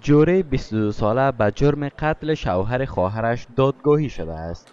جوره 22 ساله به جرم قتل شوهر خواهرش دادگاهی شده است.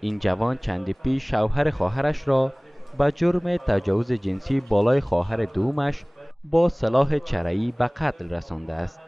این جوان چندی پیش شوهر خواهرش را به جرم تجاوز جنسی بالای خواهر دومش با سلاح چرایی به قتل رسانده است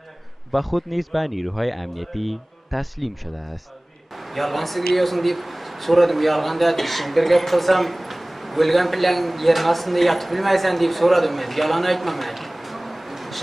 و خود نیز به نیروهای امنیتی تسلیم شده است.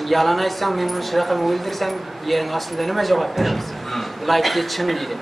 Yalan aytsam ben bunu şırakımı öldürsem yerin aslında nime cevap veremez. Layık diye çın dedim.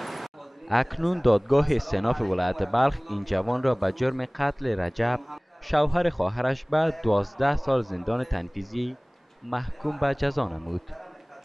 اکنون دادگاه استناف ولایت بلخ این جوان را به جرم قتل رجب شوهر خواهرش به 12 سال زندان تنفیزی محکوم به جزا نمود.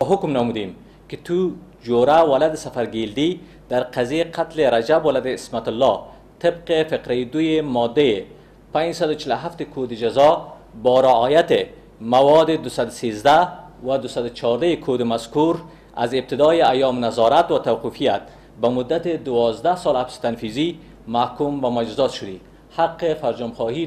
حکم نمودیم که تو جوره ولد سفرگیلدی در قضیه قتل رجب ولد اسمت الله طبق فقره دوی ماده 547 کود جزا با رعایت مواد 213 و 214 کود مذکور از ابتدای ایام نظارت و توقفیت به مدت 12 سال حبس تنفیزی محکوم و مجازات شدی. حق فرجام خواهی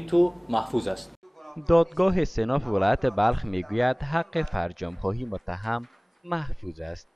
تو محفوظ است. دادگاه استناف ولایت بلخ می‌گوید حق فرجام خواهی متهم محفوظ است.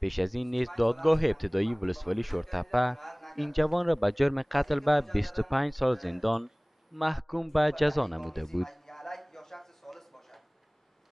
پیش از این نیز دادگاه ابتدایی ولسوالی شورتپه این جوان را به جرم قتل به 25 سال زندان محکوم به جزا نموده بود.